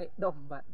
ไม่ดมบัด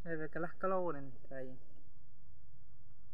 ไอ้ไปกละกะโลนั่นไก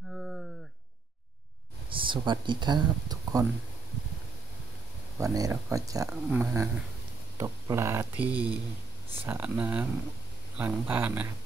เอ้ยสวัสดีครับทุกคน วันนี้เราก็จะมาตกปลาที่สระน้ำหลังบ้านนะครับ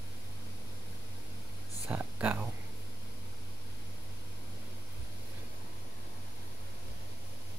สระเก่า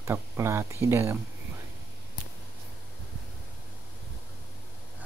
ตกปลาที่เดิม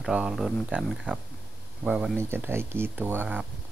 รอลุ้นกันครับ ว่าวันนี้จะได้กี่ตัวครับ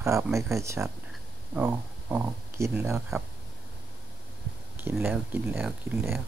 ภาพไม่ค่อยชัด โอ้โอ้กินแล้วครับ กินแล้วกินแล้วกินแล้ว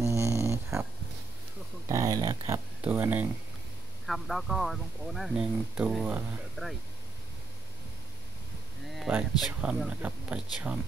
นี่ครับ ได้แล้วครับ ตัวหนึ่งคำดอกก็ไอ้บงโปนะหนึ่งตัวไตรปลาช่อนนะครับปลาช่อน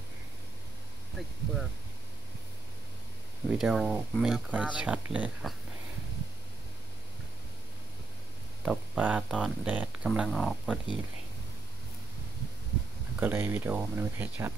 ไอ้เปลือกวิดีโอไม่ค่อยชัดเลยครับ ตกปลาตอนแดดกำลังออกพอดีเลย ก็เลยวิดีโอมันไม่ค่อยชัด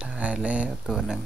ได้แล้วตัวหนึ่ง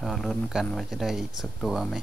รอลุ้นกันว่าจะได้อีกสักตัวไหม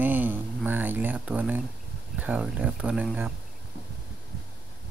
นี่ มาอีกแล้วตัวหนึ่งเข้าอีกแล้วตัวหนึ่งครับ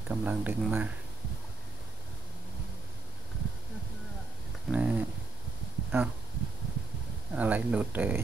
กำลังดึงมานี่เอ้าอะไรหลุดเลย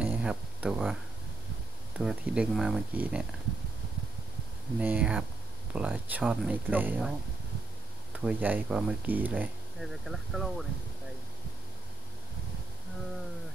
นี่ครับตัวตัวที่ดึงมาเมื่อกี้เนี่ยนี่ครับปลาช่อนอีกแล้ว ตัวใหญ่กว่าเมื่อกี้เลย Đây về cái lắc cá lô này đây. Uh...